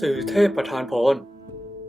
สื่อเทพประทานพร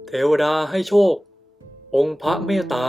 เทวดาให้โชค องค์พระเมตตา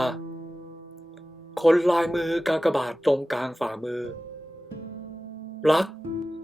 คนลายมือกากบาทตรงกลางฝ่ามือ รักส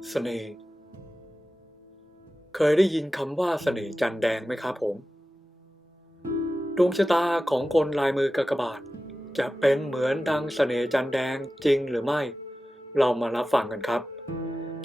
เสน่ห์เคยได้ยินคำว่าเสน่ห์จันแดงไหมครับผม ดวงชะตาของคนลายมือกากบาท จะเป็นเหมือนดังเสน่ห์จันแดงจริงหรือไม่ เรามารับฟังกันครับ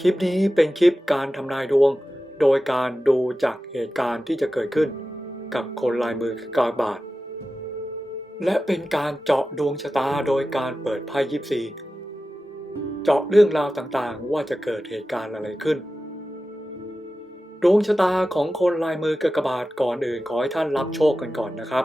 คลิปนี้เป็นคลิปการทำนายดวง โดยการดูจากเหตุการณ์ที่จะเกิดขึ้น กับคนลายมือกากบาท และเป็นการเจาะดวงชะตาโดยการเปิดไพ่ยิปซีเจาะเรื่องราวต่างๆ ว่าจะเกิดเหตุการณ์อะไรขึ้น ดวงชะตาของคนลายมือกากบาทก่อนอื่นขอให้ท่านรับโชคกันก่อนนะครับ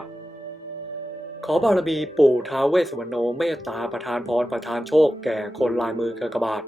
ขอบารมีปู่ท้าวเวสสวรรณโนเมตตาประทานพรประทานโชคแก่คนลายมือกากบาท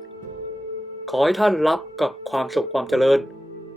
ขอให้ท่านรับกับความสุขความเจริญ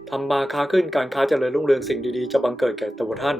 ทำมาค้าขึ้นการค้าเจริญรุ่งเรืองสิ่งดีๆ จะบังเกิดแก่ตัวท่าน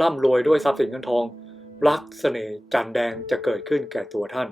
ร่ำรวยด้วยทรัพย์สินเงินทอง รักเสน่ห์จันแดงจะเกิดขึ้นแก่ตัวท่าน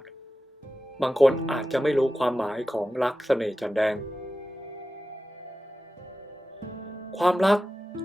บางคนอาจจะไม่รู้ความหมายของรักเสน่ห์จันแดง ความรัก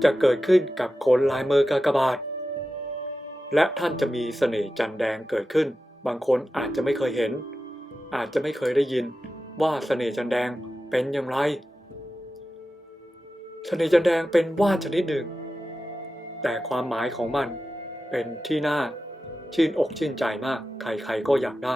จะเกิดขึ้นกับคนลายมือกากบาท และท่านจะมีเสน่ห์จันแดงเกิดขึ้น บางคนอาจจะไม่เคยเห็น อาจจะไม่เคยได้ยินว่าเสน่ห์จันแดงเป็นอย่างไร เสน่ห์จันแดงเป็นว่านชนิดหนึ่ง แต่ความหมายของมันเป็นที่น่าชื่นอกชื่นใจมาก ใครๆก็อยากได้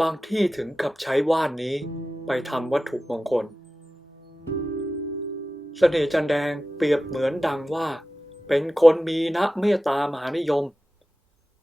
บางที่ถึงกับใช้ว่านนี้ไปทำวัตถุมงคล เสน่ห์จันแดงเปรียบเหมือนดังว่า เป็นคนมีนะเมตตามหานิยม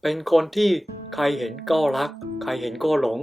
เป็นคนที่ใครเห็นก็รัก ใครเห็นก็หลง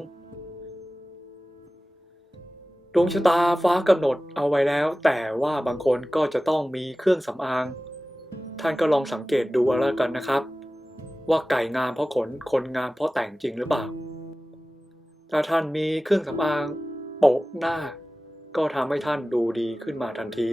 ดวงชะตาฟ้ากำหนดเอาไว้แล้ว แต่ว่าบางคนก็จะต้องมีเครื่องสำอาง ท่านก็ลองสังเกตดูแล้วกันนะครับ ว่าไก่งามเพราะขนคนงามเพราะแต่งจริงหรือเปล่า ถ้าท่านมีเครื่องสำอางโปะหน้า ก็ทำให้ท่านดูดีขึ้นมาทันที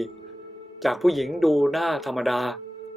จากผู้หญิงดูหน้าธรรมดา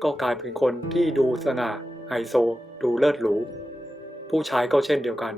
ก็กลายเป็นคนที่ดูสง่าไฮโซ ดูเลิศหรูผู้ชายก็เช่นเดียวกัน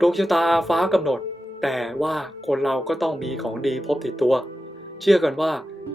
ดวงชะตาฟ้ากำหนด แต่ว่าคนเราก็ต้องมีของดีพบติดตัว เชื่อกันว่า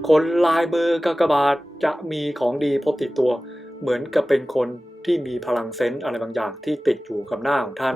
คนลายมือกากบาทจะมีของดีพบติดตัว เหมือนกับเป็นคนที่มีพลังเซนส์อะไรบางอย่างที่ติดอยู่กับหน้าของท่าน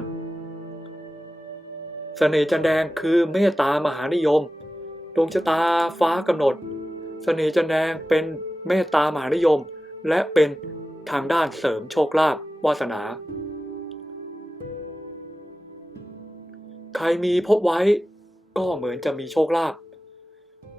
เสน่ห์จันแดงคือเมตตามหานิยม ดวงชะตาฟ้ากำหนดเสน่ห์จันแดงเป็นเมตตามหานิยม และเป็นทางด้านเสริมโชคลาภวาสนา ใครมีพบไว้ ก็เหมือนจะมีโชคลาภ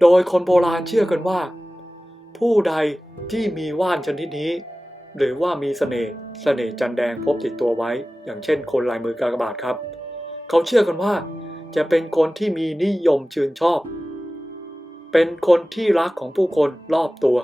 โดยคนโบราณเชื่อกันว่า ผู้ใดที่มีว่านชนิดนี้ หรือว่ามีเสน่ห์เสน่ห์จันแดงพบติดตัวไว้ อย่างเช่น คนลายมือกากบาทครับ เขาเชื่อกันว่า จะเป็นคนที่มีนิยมชื่นชอบ เป็นคนที่รักของผู้คนรอบตัว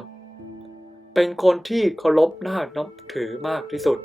เป็นคนที่เคารพน่านับถือมากที่สุด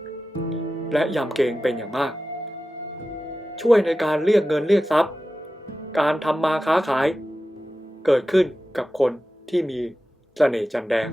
และยำเกรงเป็นอย่างมาก ช่วยในการเรียกเงินเรียกทรัพย์ การทำมาค้าขาย เกิดขึ้นกับคนที่มีเสน่ห์จันแดง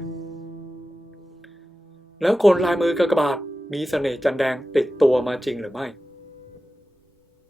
แล้วคนลายมือกากบาทมีเสน่ห์จันแดงติดตัวมาจริงหรือไม่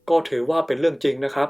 ก็ถือว่าเป็นเรื่องจริงนะครับ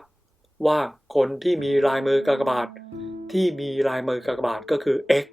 ว่าคนที่มีลายมือกากบาทที่มีลายมือกากบาทก็คือ X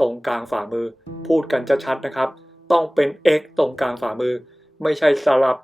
ตรงกลางฝ่ามือ พูดกันชัดๆนะครับ ต้องเป็น X ตรงกลางฝ่ามือ ไม่ใช่สลับ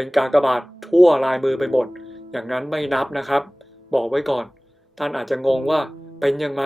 เป็นกากระบาททั่วลายมือไปหมด อย่างนั้นไม่นับนะครับ บอกไว้ก่อน ท่านอาจจะงงว่าเป็นยังไง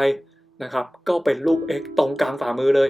นะครับ ก็เป็นรูป X ตรงกลางฝ่ามือเลย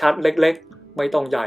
ชัดๆ เล็กๆ ไม่ต้องใหญ่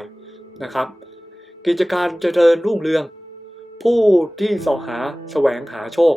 นะครับ กิจการเจริญรุ่งเรือง ผู้ที่สอหาแสวงหาโชค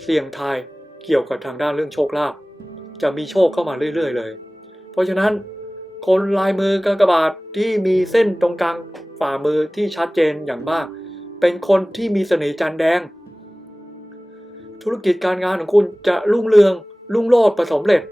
เสี่ยงทายเกี่ยวกับทางด้านเรื่องโชคลาภจะมีโชคเข้ามาเรื่อย ๆ เลย เพราะฉะนั้นคนลายมือกากบาทที่มีเส้นตรงกลาง ฝ่ามือที่ชัดเจนอย่างมาก เป็นคนที่มีเสน่ห์จันแดง ธุรกิจการงานของคุณจะรุ่งเรือง รุ่งโรจน์ประสมเร็จ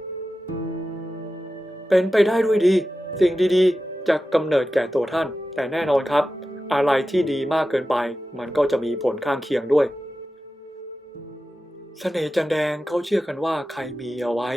เป็นไปได้ด้วยดี สิ่งดีๆ จะกำเนิดแก่ตัวท่าน แต่แน่นอนครับ อะไรที่ดีมากเกินไป มันก็จะมีผลข้างเคียงด้วยเสน่ห์จันแดงเขาเชื่อกันว่าใครมีเอาไว้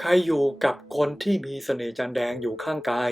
ใครอยู่กับคนที่มีเสน่ห์จันแดงอยู่ข้างกาย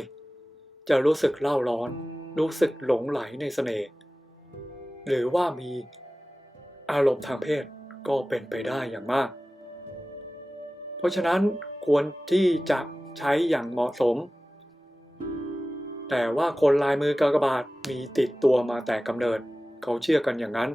จะรู้สึกเล่าร้อน รู้สึกหลงไหลในเสน่ห์หรือว่ามีอารมณ์ทางเพศก็เป็นไปได้อย่างมาก เพราะฉะนั้นควรที่จะใช้อย่างเหมาะสม แต่ว่าคนลายมือกากบาทมีติดตัวมาแต่กำเนิด เขาเชื่อกันอย่างนั้น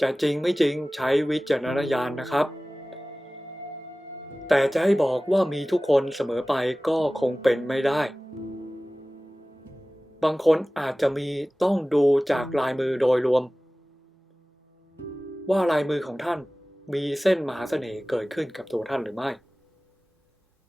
จะจริงไม่จริงใช้วิจารณญาณนะครับ แต่จะให้บอกว่ามีทุกคนเสมอไปก็คงเป็นไม่ได้ บางคนอาจจะมีต้องดูจากลายมือโดยรวม ว่าลายมือของท่านมีเส้นมหาเสน่ห์เกิดขึ้นกับตัวท่านหรือไม่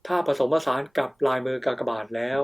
ถ้าผสมผสานกับลายมือกากบาทแล้ว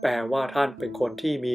แปลว่าท่านเป็นคนที่มี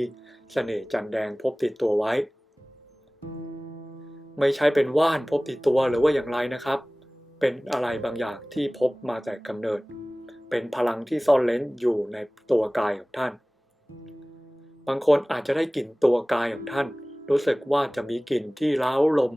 เสน่ห์จันแดงพบติดตัวไว้ ไม่ใช่เป็นว่านพบติดตัวหรือว่าอย่างไรนะครับ เป็นอะไรบางอย่างที่พบมาแต่กำเนิด เป็นพลังที่ซ่อนเล้นอยู่ในตัวกายของท่าน บางคนอาจจะได้กลิ่นตัวกายของท่าน รู้สึกว่าจะมีกลิ่นที่ล้าลม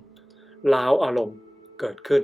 ล้าอารมณ์เกิดขึ้น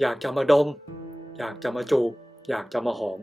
อยากจะมาดม อยากจะมาจูบ อยากจะมาหอม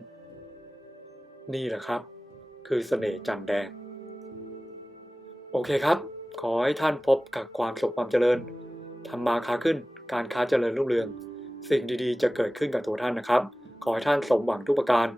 นี่แหละครับ คือเสน่ห์จันแดง โอเคครับ ขอให้ท่านพบกับความสุขความเจริญทำมาค้าขึ้น การค้าเจริญรุ่งเรือง สิ่งดีๆ จะเกิดขึ้นกับตัวท่านนะครับ ขอให้ท่านสมหวังทุกประการ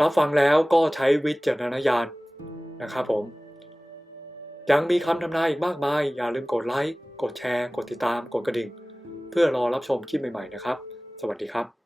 รับฟังแล้วก็ใช้วิจารณญาณนะครับผม ยังมีคำทำนายอีกมากมาย อย่าลืมกดไลค์ กดแชร์ กดติดตาม กดกระดิ่ง เพื่อรอรับชมคลิปใหม่ๆนะครับ สวัสดีครับ